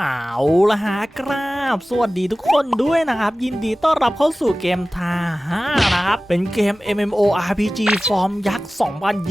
เอาละฮะครับสวัสดีทุกคนด้วยนะครับ ยินดีต้อนรับเข้าสู่เกมทาห้านะครับ เป็นเกม MMORPG ฟอร์มยักษ์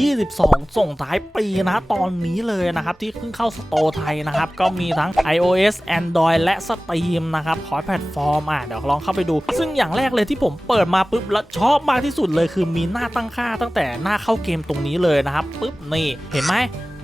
2022 ส่งท้ายปีนะตอนนี้เลยนะครับ ที่เพิ่งเข้าสโตไทยนะครับ ก็มีทั้ง iOS Android และ Steam นะครับคอแพลตฟอร์มอะเดี๋ยวลองเข้าไปดู ซึ่งอย่างแรกเลยที่ผมเปิดมาปุ๊บแล้วชอบมากที่สุดเลยคือมีหน้าตั้งค่าตั้งแต่หน้าเข้าเกมตรงนี้เลยนะครับปุ๊บนี่เห็นไหม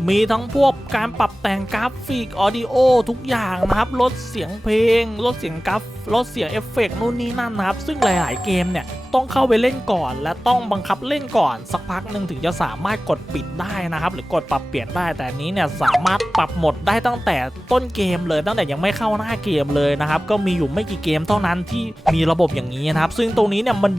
มีทั้งพวกการปรับแต่งกราฟิกออดิโอทุกอย่างนะครับลดเสียงเพลงลดเสียงกราฟลดเสียงเอฟเฟกต์นู่นนี่นั่นนะครับ ซึ่งหลาย ๆ เกมเนี่ย ต้องเข้าไปเล่นก่อน และต้องบังคับเล่นก่อน สักพักหนึ่งถึงจะสามารถกดปิดได้นะครับ หรือกดปรับเปลี่ยนได้ แต่นี้เนี่ยสามารถปรับหมดได้ตั้งแต่ต้นเกมเลย ตั้งแต่ยังไม่เข้าหน้าเกมเลยนะครับ ก็มีอยู่ไม่กี่เกมเท่านั้นที่มีระบบอย่างนี้นะครับ ซึ่งตรงนี้เนี่ยมัน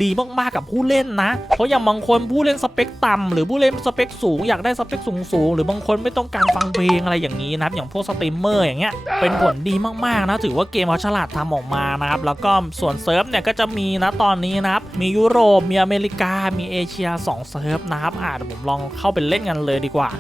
ดีมากๆกับผู้เล่นนะ เพราะอย่างบางคนผู้เล่นสเปคต่ำหรือผู้เล่นสเปคสูงอยากได้สเปคสูงๆหรือบางคนไม่ต้องการฟังเพลงอะไรอย่างนี้นะครับ อย่างพวกสตรีมเมอร์อย่างเงี้ย เป็นผลดีมากๆนะ ถือว่าเกมเขาฉลาดทำออกมานะครับ แล้วก็ส่วนเซิร์ฟเนี่ยก็จะมีนะตอนนี้นะครับมียุโรป มีอเมริกา มีเอเชีย2เซิร์ฟนะครับอ่าเดี๋ยวผมลองเข้าไปเล่นกันเลยดีกว่า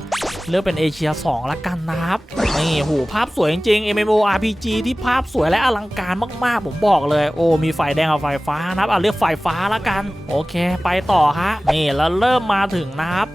เลือกเป็นเอเชีย2ละกันนะครับ นี่หูภาพสวยจริงๆ MMORPG ที่ภาพสวยและอลังการมากๆ ผมบอกเลย โอ้ มีไฟแดงกับไฟฟ้านะครับอะเลือกไฟฟ้าละกัน โอเค ไปต่อฮะ นี่แล้วเริ่มมาถึงนะครับ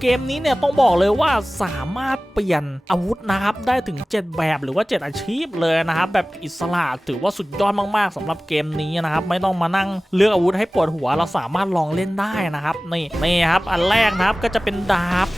เกมนี้เนี่ยต้องบอกเลยว่าสามารถเปลี่ยนอาวุธนะครับได้ถึง 7 แบบหรือว่า 7 อาชีพเลยนะครับแบบอิสระถือว่าสุดยอดมากๆสำหรับเกมนี้นะครับไม่ต้องมานั่งเลือกอาวุธให้ปวดหัวเราสามารถลองเล่นได้นะครับนี่นี่ครับอันแรกนะครับก็จะเป็นดาบ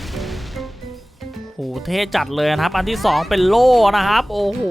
โหเท่จัดเลยนะครับ อันที่ 2 เป็นโล่นะครับ โอ้โห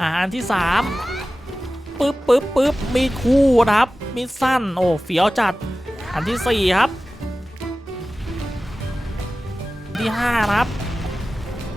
อ่าอันที่ 3ปึ๊บปึ๊บปึ๊บมีคู่นะครับมีสั้นโอ้เฟี้ยวจัด อันที่ 4 ครับ ที่ 5 นะครับ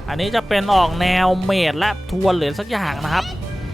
อันนี้จะเป็นออกแนวเมดและทวนหรือสักอย่างนะครับ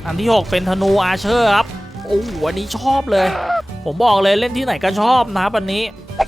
อันที่ 6 เป็นธนูอาเชอร์ครับโอ้โหอันนี้ชอบเลย ผมบอกเลยเล่นที่ไหนก็ชอบนะครับอันนี้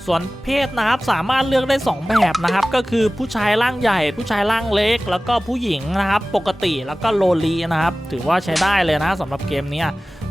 ส่วนเพศนะครับสามารถเลือกได้ 2 แบบนะครับ ก็คือผู้ชายร่างใหญ่ ผู้ชายร่างเล็ก แล้วก็ผู้หญิงนะครับ ปกติแล้วก็โลลีนะครับ ถือว่าใช้ได้เลยนะสำหรับเกมนี้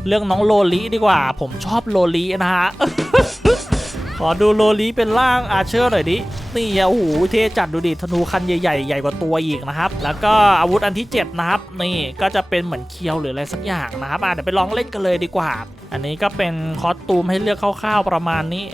เลือกน้องโลลีดีกว่า ผมชอบโลลีนะฮะ ขอดูโลลีเป็นร่างอาเชอร์หน่อยดิ นี่อะโอ้โหเท่จัดดูดิ ธนูคันใหญ่ๆ ใหญ่กว่าตัวอีกนะครับ แล้วก็อาวุธอันที่ 7 นะครับ นี่ก็จะเป็นเหมือนเคียวหรืออะไรสักอย่างนะครับอะเดี๋ยวไปลองเล่นกันเลยดีกว่า อันนี้ก็เป็นคอสตูมให้เลือกคร่าวๆประมาณนี้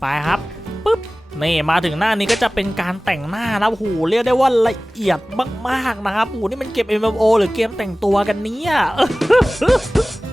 ไปครับปึ๊บนี่มาถึงหน้านี้ก็จะเป็นการแต่งหน้านะโอ้โหเรียกได้ว่าละเอียดมากๆนะครับโอ้โหนี่มันเกม MMO หรือเกมแต่งตัวกันเนี่ย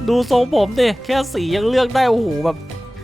ดูทรงผมดิแค่สียังเลือกได้โอ้โหแบบ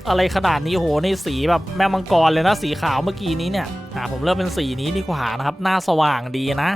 อะไรขนาดนี้โหในสีแบบแม่มังกรเลยนะสีขาวเมื่อกี้นี้เนี่ยอ่าผมเลือกเป็นสีนี้ดีกว่านะครับ หน้าสว่างดีนะ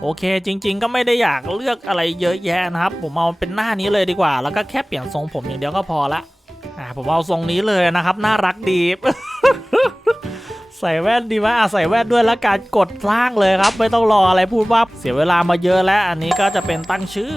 โอเค จริง ๆ ก็ไม่ได้อยากเลือกอะไรเยอะแยะนะครับ ผมเอาเป็นหน้านี้เลยดีกว่า แล้วก็แค่เปลี่ยนทรงผมอย่างเดียวก็พอละอ่าผมเอาทรงนี้เลยนะครับ น่ารักดีใส่แว่นดีไหมอะใส่แว่นด้วยแล้วการกดสร้างเลยครับ ไม่ต้องรออะไรพูดว่าเสียเวลามาเยอะแล้ว อันนี้ก็จะเป็นตั้งชื่อ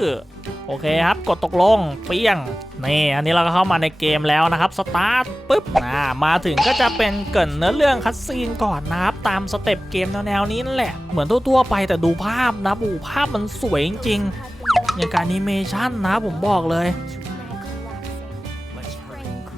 โอเคครับ กดตกลงเปี้ยง นี่อันนี้เราก็เข้ามาในเกมแล้วนะครับสตาร์ทปุ๊บอ่ามาถึงก็จะเป็นเกินเนื้อเรื่องคัดซีนก่อนนะครับ ตามสเต็ปเกมแนวๆนี้นั่นแหละ เหมือนทั่วๆไปแต่ดูภาพนะบูภาพมันสวยจริงๆอย่างการนิเมชันนะผมบอกเลย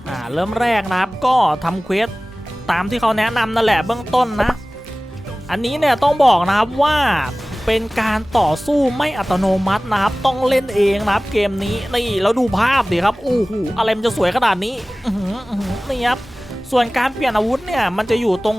อ่าเริ่มแรกนะครับก็ทำเควสตามที่เขาแนะนำนั่นแหละเบื้องต้นนะ อันนี้เนี่ยต้องบอกนะครับว่า เป็นการต่อสู้ไม่อัตโนมัตินะครับ ต้องเล่นเองนะครับเกมนี้นี่แล้วดูภาพดิครับโอ้โหอะไรมันจะสวยขนาดนี้นี่ครับส่วนการเปลี่ยนอาวุธเนี่ยมันจะอยู่ตรง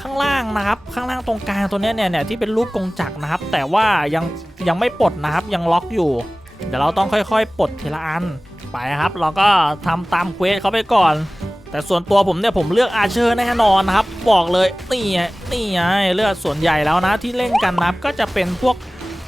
ข้างล่างนะครับ ข้างล่างตรงกลางตัวเนี้ยเนี่ยเนี่ยที่เป็นรูปกงจักรนะครับ แต่ว่ายังยังไม่ปลดนะครับยังล็อกอยู่ เดี๋ยวเราต้องค่อยๆ ปลดทีละอันไปครับ เราก็ทำตามเควสเขาไปก่อน แต่ส่วนตัวผมเนี่ยผมเลือกอาเชอร์แน่นอนนะครับบอกเลยนี่ไงนี่ไงเลือกส่วนใหญ่แล้วนะที่เล่นกันนะครับก็จะเป็นพวก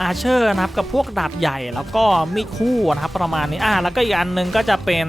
อาเชอร์นะครับกับพวกดาบใหญ่แล้วก็มีดคู่นะครับประมาณนี้อ่าแล้วก็อีกอันนึงก็จะเป็น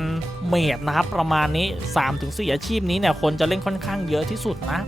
เมดนะครับประมาณนี้ 3-4 อาชีพนี้เนี่ยคนจะเล่นค่อนข้างเยอะที่สุดนะ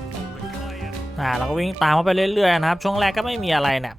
อ่าเราก็วิ่งตามเขาไปเรื่อยๆนะครับช่วงแรกก็ไม่มีอะไรเนี่ย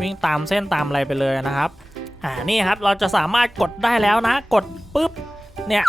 วิ่งตามเส้นตามอะไรไปเลยนะครับอ่านี่ครับเราจะสามารถกดได้แล้วนะ กดปุ๊บเนี่ย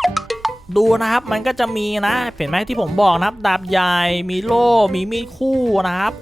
ดูนะครับ มันก็จะมีนะ เห็นไหมที่ผมบอกนะครับ ดาบใหญ่ มีโล่ มีมีดคู่นะครับ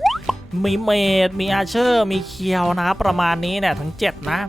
มีเมด มีอาเชอร์ มีเคียวนะครับ ประมาณนี้เนี่ยทั้ง 7 นะ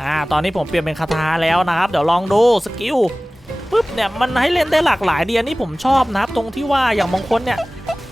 อ่า ตอนนี้ผมเปลี่ยนเป็นคาถาแล้วนะครับ เดี๋ยวลองดูสกิลปุ๊บเนี่ยมันให้เล่นได้หลากหลายเดีอันนี้ผมชอบนะครับ ตรงที่ว่าอย่างบางคนเนี่ย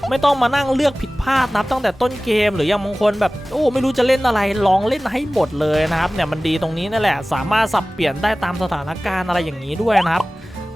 ไม่ต้องมานั่งเลือกผิดพลาดนะครับตั้งแต่ต้นเกมหรืออย่างบางคนแบบโอ้ไม่รู้จะเล่นอะไรลองเล่นให้หมดเลยนะครับเนี่ยมันดีตรงนี้นั่นแหละ สามารถสับเปลี่ยนได้ตามสถานการณ์อะไรอย่างนี้ด้วยนะครับ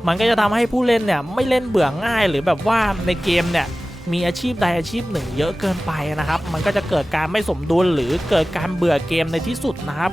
มันก็จะทำให้ผู้เล่นเนี่ยไม่เล่นเบื่อง่ายหรือแบบว่าในเกมเนี่ยมีอาชีพใดอาชีพหนึ่งเยอะเกินไปนะครับ มันก็จะเกิดการไม่สมดุลหรือเกิดการเบื่อเกมในที่สุดนะครับ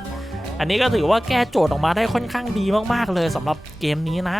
อันนี้ก็ถือว่าแก้โจทย์ออกมาได้ค่อนข้างดีมากๆเลยสำหรับเกมนี้นะ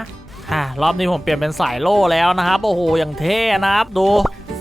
อ่ารอบนี้ผมเปลี่ยนเป็นสายโล่แล้วนะครับโอ้โหอย่างเท่นะครับดู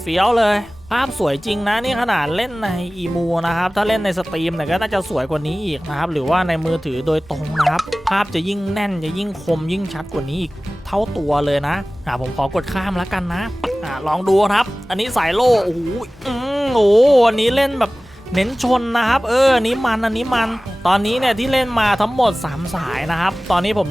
เฟี้ยวเลยภาพสวยจริงนะนี่ขนาดเล่นในอีมูนะครับ ถ้าเล่นในสตรีมเนี่ยก็น่าจะสวยกว่านี้อีกนะครับ หรือว่าในมือถือโดยตรงนะครับ ภาพจะยิ่งแน่นจะยิ่งคมยิ่งชัดกว่านี้อีก เท่าตัวเลยนะอ่าผมขอกดข้ามแล้วกันนะอ่าลองดูครับ อันนี้สายโล่โอ้โหอืมโอ้โหอันนี้เล่นแบบเน้นชนนะครับ เอออันนี้มันอันนี้มันตอนนี้เนี่ยที่เล่นมาทั้งหมด 3 สายนะครับ ตอนนี้ผม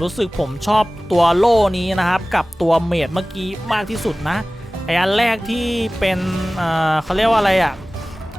รู้สึกผมชอบตัวโล่นี้นะครับ กับตัวเมดเมื่อกี้มากที่สุดนะไออันแรกที่เป็นเอ่อเขาเรียกว่าอะไรอะ่ะ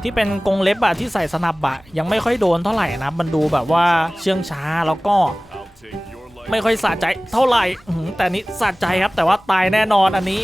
ที่เป็นกรงเล็บอะที่ใส่สนับอะยังไม่ค่อยโดนเท่าไหร่นะมันดูแบบว่าเชื่องช้าแล้วก็ ไม่ค่อยสะใจเท่าไหร่แต่นี้สะใจครับ แต่ว่าตายแน่นอนอันนี้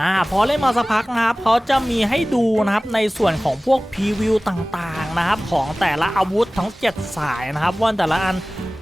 อ่าพอเล่นมาสักพักนะครับเขาจะมีให้ดูนะครับในส่วนของพวกพรีวิวต่างๆนะครับของแต่ละอาวุธทั้ง 7 สายนะครับว่าแต่ละอัน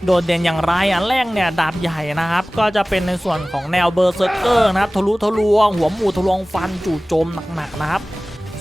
โดดเด่นอย่างไรอันแรกเนี่ยดาบใหญ่นะครับ ก็จะเป็นในส่วนของแนวเบอร์เซอร์เกอร์นะครับทะลุทะลวง หัวหมูทะลวงฟันจู่โจมหนักๆนะครับ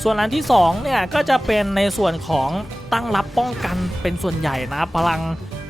ส่วนอันที่2เนี่ยก็จะเป็นในส่วนของตั้งรับป้องกันเป็นส่วนใหญ่นะครับพลัง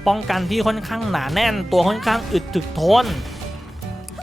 ป้องกันที่ค่อนข้างหนาแน่น ตัวค่อนข้างอึดถึกทน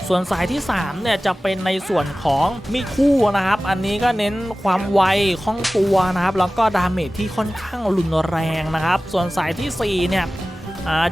ส่วนสายที่3เนี่ยจะเป็นในส่วนของมีคู่นะครับ อันนี้ก็เน้นความไวคล่องตัวนะครับ แล้วก็ดาเมจที่ค่อนข้างรุนแรงนะครับ ส่วนสายทีสี่4เนี่ย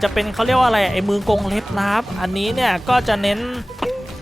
จะเป็นเขาเรียกว่าอะไรไอ้มือกงเล็บนะครับ อันนี้เนี่ยก็จะเน้น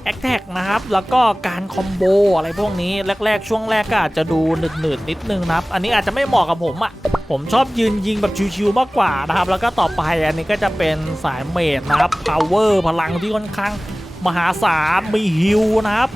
แอคแท็กนะครับ แล้วก็การคอมโบอะไรพวกนี้แรก ๆ ช่วงแรกก็อาจจะดูหนืดๆนิดนึงนะครับ อันนี้อาจจะไม่เหมาะกับผมอะ่ะผมชอบยืนยิงแบบชิวๆมากกว่านะครับ แล้วก็ต่อไปอันนี้ก็จะเป็นสายเมดนะครับ power พลังที่ค่อนข้างมหาศาลมีฮิวนะครับ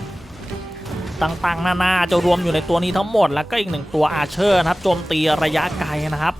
ต่างๆ นานาจะรวมอยู่ในตัวนี้ทั้งหมด แล้วก็อีกหนึ่งตัวอาเชอร์นะครับโจมตีระยะไกลนะครับ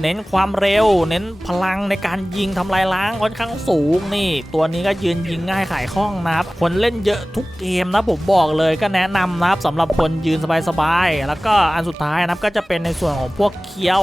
เน้นความเร็ว เน้นพลังในการยิงทำลายล้างค่อนข้างสูงนี่ ตัวนี้ก็ยืนยิงง่ายขายคล่องนะครับคนเล่นเยอะทุกเกมนะผมบอกเลยก็แนะนำนะครับสำหรับคนยืนสบายๆแล้วก็อันสุดท้ายนะครับก็จะเป็นในส่วนของพวกเคี้ยว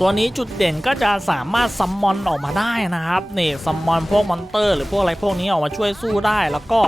ตัวนี้จุดเด่นก็จะสามารถซัมมอนออกมาได้นะครับนี่ซัมมอนพวกมอนเตอร์ หรือพวกอะไรพวกนี้ออกมาช่วยสู้ได้ แล้วก็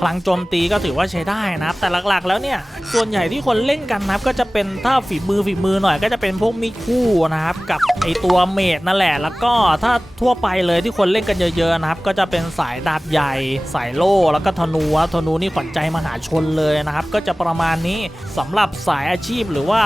พลังโจมตีก็ถือว่าใช้ได้นะครับ แต่หลักๆ แล้วเนี่ย ส่วนใหญ่ที่คนเล่นกันนะครับ ก็จะเป็นถ้าฝีมือฝีมือหน่อย ก็จะเป็นพวกมีดคู่นะครับ กับไอตัวเมดนั่นแหละ แล้วก็ถ้าทั่วไปเลยที่คนเล่นกันเยอะๆนะครับ ก็จะเป็นสายดาบใหญ่ สายโล่แล้วก็ธนูธนูนี่ขวัญใจมหาชนเลยนะครับ ก็จะประมาณนี้สำหรับสายอาชีพหรือว่า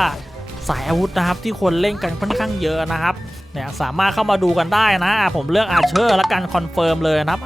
สายอาวุธนะครับที่คนเล่นกันค่อนข้างเยอะนะครับเนี่ยสามารถเข้ามาดูกันได้นะ ผมเลือกอาเชอร์และกันคอนเฟิร์มเลยนะครับ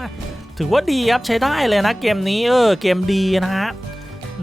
ถือว่าดีครับใช้ได้เลยนะเกมนี้เออเกมดีนะฮะ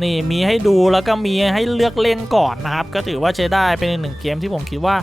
นี่มีให้ดูแล้วก็มีให้เลือกเล่นก่อนนะครับ ก็ถือว่าใช้ได้เป็นหนึ่งเกมที่ผมคิดว่า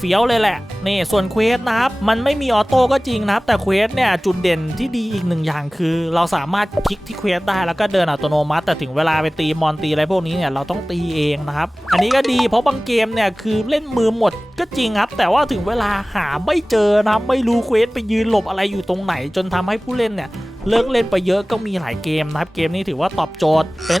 เฟี้ยวเลยแหละ นี่ส่วนเควสนะครับ มันไม่มีออโต้ก็จริงนะครับ แต่เควสเนี่ยจุดเด่นที่ดีอีกหนึ่งอย่างคือ เราสามารถคลิกที่เควสได้แล้วก็เดินอัตโนมัติ แต่ถึงเวลาไปตีมอนตีอะไรพวกนี้เนี่ยเราต้องตีเองนะครับ อันนี้ก็ดีเพราะบางเกมเนี่ยคือเล่นมือหมดก็จริงครับ แต่ว่าถึงเวลาหาไม่เจอนะไม่รู้เควสไปยืนหลบอะไรอยู่ตรงไหน จนทำให้ผู้เล่นเนี่ย เลิกเล่นไปเยอะก็มีหลายเกมนะครับ เกมนี้ถือว่าตอบโจทย์ เป็น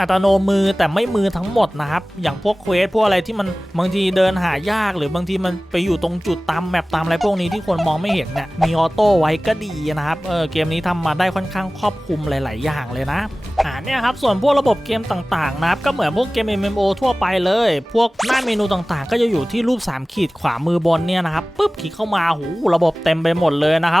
อัตโนมือแต่ไม่มือทั้งหมดนะครับ อย่างพวกเควสพวกอะไรที่มันบางทีเดินหายาก หรือบางทีมันไปอยู่ตรงจุดตามแมปตามอะไรพวกนี้ที่คนมองไม่เห็นเนี่ยมีออโต้ไว้ก็ดีนะครับเออเกมนี้ทำมาได้ค่อนข้างครอบคลุมหลาย ๆ อย่างเลยนะ อ่าเนี่ยครับส่วนพวกระบบเกมต่างๆนะครับก็เหมือนพวกเกม MMO ทั่วไปเลย พวกหน้าเมนูต่างๆ ก็จะอยู่ที่รูป 3 ขีดขวามือบนเนี่ยนะครับปุ๊บคลิกเข้ามาหูระบบเต็มไปหมดเลยนะครั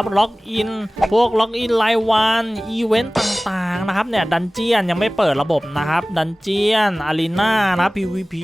บล็อกอินพวกล็อกอินรายวันอีเวนต์ต่างๆนะครับเนี่ยดันเจียนยังไม่เปิดระบบนะครับดันเจียนอารีนานะ PVP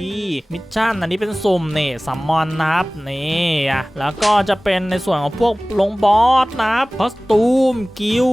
มิชชั่นอันนี้เป็นสุ่มนี่ซัมมอนนะครับนี่แล้วก็จะเป็นในส่วนของพวกลงบอสนะครับคอสตูมกิล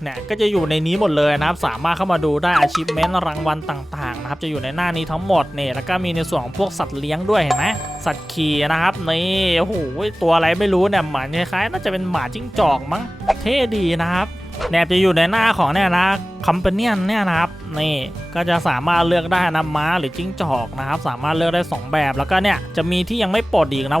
เนี่ยก็จะอยู่ในนี้หมดเลยนะครับสามารถเข้ามาดูได้อาชีพเมนรางวัลต่างๆนะครับจะอยู่ในหน้านี้ทั้งหมดเนี่ยแล้วก็มีในส่วนของพวกสัตว์เลี้ยงด้วยเห็นไหมสัตว์ขี่นะครับนี่โอ้โหตัวอะไรไม่รู้เนี่ยหมาคล้ายๆน่าจะเป็นหมาจิ้งจอกมั้งเท่ดีนะครับแนบจะอยู่ในหน้าของเนี่ยนะคอมเปเนียนเนี่ยนะครับ นี่ก็จะสามารถเลือกได้นะม้าหรือจิ้งจอกนะครับ สามารถเลือกได้ 2 แบบแล้วก็เนี่ยจะมีที่ยังไม่ปลดอีกนะ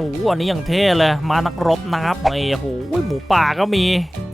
โอ้โหอันนี้ย่างเท่เลยมานักรบนะครับนี่โอ้โหหมูป่าก็มี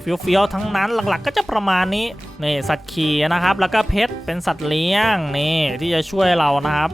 เฟี้ยวๆทั้งนั้นหลักๆ ก็จะประมาณนี้นี่สัตว์ขี่นะครับ แล้วก็เพชรเป็นสัตว์เลี้ยงนี่ที่จะช่วยเรานะครับ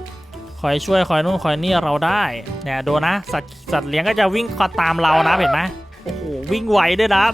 คอยช่วยคอยนู่นคอยนี่เราได้เนี่ยดูนะสัตว์สัตว์เลี้ยงก็จะวิ่งตามเรานะเห็นไหมโอ้โหวิ่งไวด้วยนะ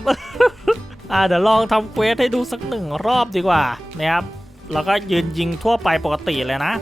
อ่าเดี๋ยวลองทำเควสให้ดูสักหนึ่งรอบดีกว่านะครับ แล้วก็ยืนยิงทั่วไปปกติเลยนะ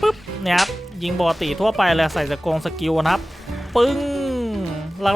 ปึ๊บเนี่ยครับยิงปกติทั่วไปเลยใส่สกงสกิลนะครับ ปึ้ง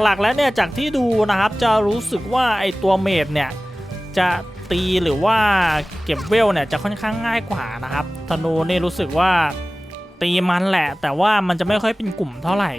หลักๆแล้วเนี่ยจากที่ดูนะครับ จะรู้สึกว่าไอตัวเมดเนี่ยจะตีหรือว่าเก็บเวลเนี่ยจะค่อนข้างง่ายกว่านะครับธนูนี่รู้สึกว่าตีมันแหละ แต่ว่ามันจะไม่ค่อยเป็นกลุ่มเท่าไหร่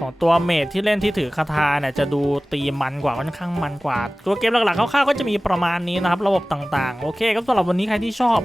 ของตัวเมดที่เล่นที่ถือคาถาเนี่ยจะดูตีมันกว่าค่อนข้างมันกว่า ตัวเกมหลักๆคร่าวๆก็จะมีประมาณนี้นะครับระบบต่างๆ โอเคครับสำหรับวันนี้ใครที่ชอบ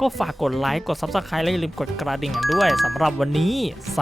ก็ฝากกดไลค์กด Subscribe และอย่าลืมกดกระดิ่งกันด้วยสำหรับวันนี้ ส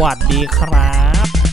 วัสดีครับ